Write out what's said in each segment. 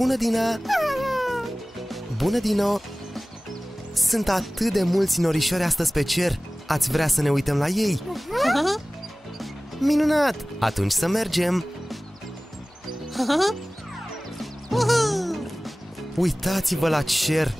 Bună, Dina! Bună, Dino! Sunt atât de mulți norișori astăzi pe cer. Ați vrea să ne uităm la ei? Minunat! Atunci să mergem! Uitați-vă la cer!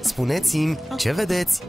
Spuneți-mi, ce vedeți?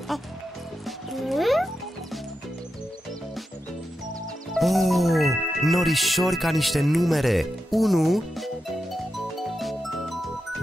Oh, norișori ca niște numere 1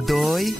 2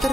3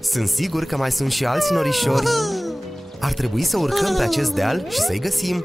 Sunt sigur că mai sunt și alți norișori. Ar trebui să urcăm pe acest deal și să-i găsim.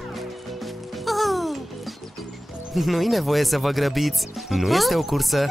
Nu-i nevoie să vă grăbiți. Nu este o cursă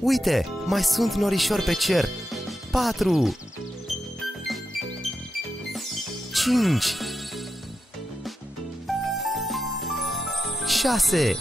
Uite, mai sunt norișori pe cer. 4 5 6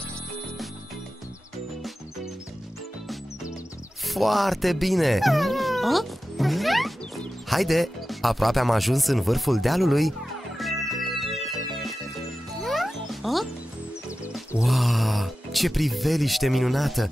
Foarte bine! Haide, aproape am ajuns în vârful dealului. Wow, ce priveliște minunată!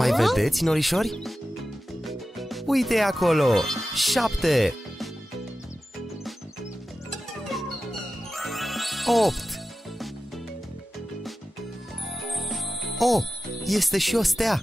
Mai vedeți, norișori? Uite acolo! Șapte! Opt! Oh, este și o stea!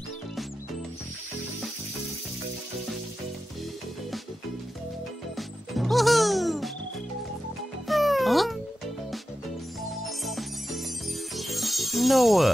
Nouă!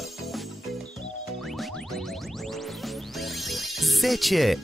Zece!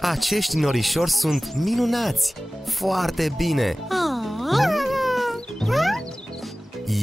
Acești norișori sunt minunați! Foarte bine!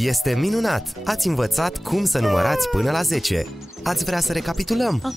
Este minunat! Ați învățat cum să numărați până la 10. Ați vrea să recapitulăm?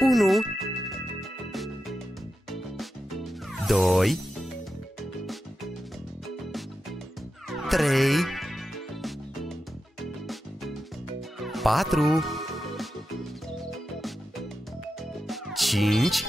1 2 3 4 5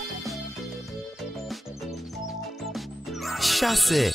6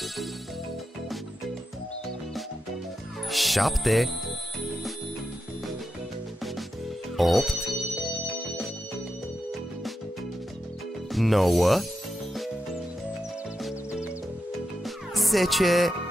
7 8 9 10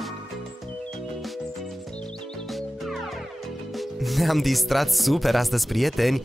Ne-am distrat super astăzi, prieteni!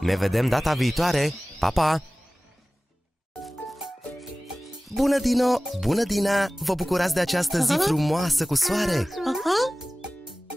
Ne vedem data viitoare! Pa, pa! Bună, Dino! Bună, Dina! Vă bucurați de această zi frumoasă cu soare?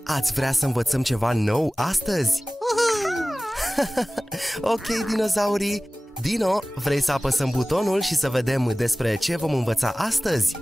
Ați vrea să învățăm ceva nou astăzi? ok, dinozaurii! Dino, vrei să apăsăm butonul și să vedem despre ce vom învăța astăzi?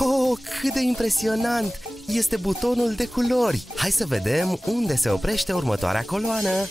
Oh, cât de impresionant! Este butonul de culori! Hai să vedem unde se oprește următoarea coloană!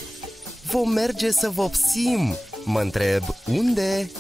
Vom merge să vopsim! Mă întreb, unde?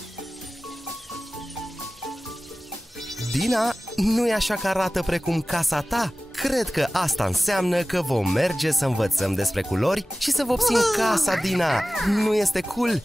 Dina, nu e așa că arată precum casa ta? Cred că asta înseamnă că vom merge să învățăm despre culori și să vopsim casa, Dina! Nu este cool?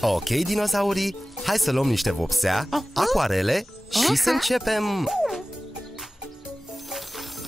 Ok, dinosaurii, hai să luăm niște vopsea, acuarele și să începem!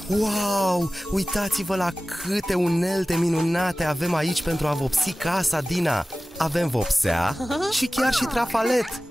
Wow! Uitați-vă la câte unelte minunate avem aici pentru a vopsi casa, Dina! Avem vopsea și chiar și trafalet!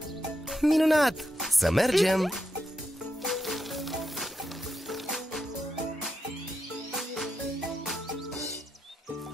Minunat! Să mergem!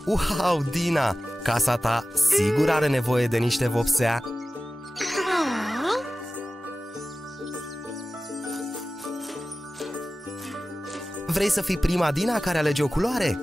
Wow, Dina! Casa ta sigur are nevoie de niște vopsea Vrei să fii prima Dina care alege o culoare?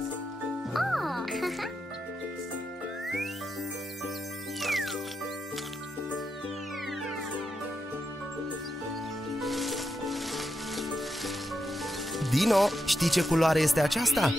Dino, știi ce culoare este aceasta?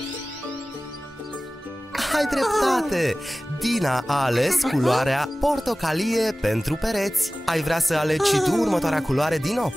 ai dreptate! Dina a ales culoarea portocalie pentru pereți Ai vrea să alegi și tu următoarea culoare, Dino?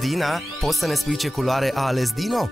Dina, poți să ne spui ce culoare a ales Dino?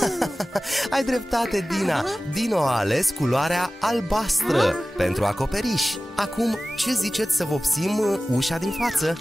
Ai dreptate, Dina! Dino a ales culoarea albastră pentru acoperiș. Acum, ce ziceți să vopsim uh, ușa din față?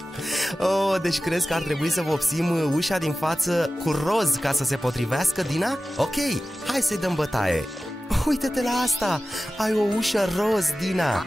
Oh, deci crezi că ar trebui să vopsim uh, ușa din față cu roz ca să se potrivească, Dina? Ok, hai să-i dăm bătaie! Uite-te la asta! Ai o ușă roz, Dina!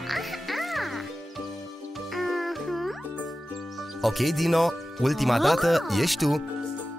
Ok, Dino, ultima dată ești tu.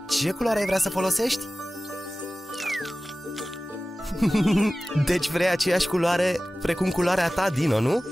Ce culoare ai vrea să folosești? deci vrei aceeași culoare precum culoarea ta, Dino, nu?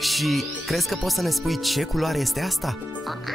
Și crezi că poți să ne spui ce culoare este asta?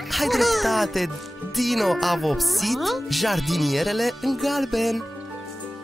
Hai dreptate! Dino a vopsit jardinierele în galben!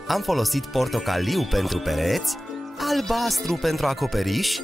Am folosit portocaliu pentru pereți, albastru pentru acoperiș,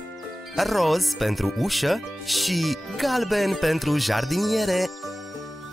roz pentru ușă și galben pentru jardiniere.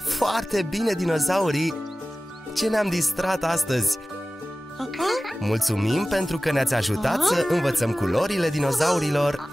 Foarte bine, dinozaurii! Ce ne-am distrat astăzi! Mulțumim pentru că ne-ați ajutat să învățăm culorile dinozaurilor!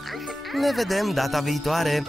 Ne vedem data viitoare!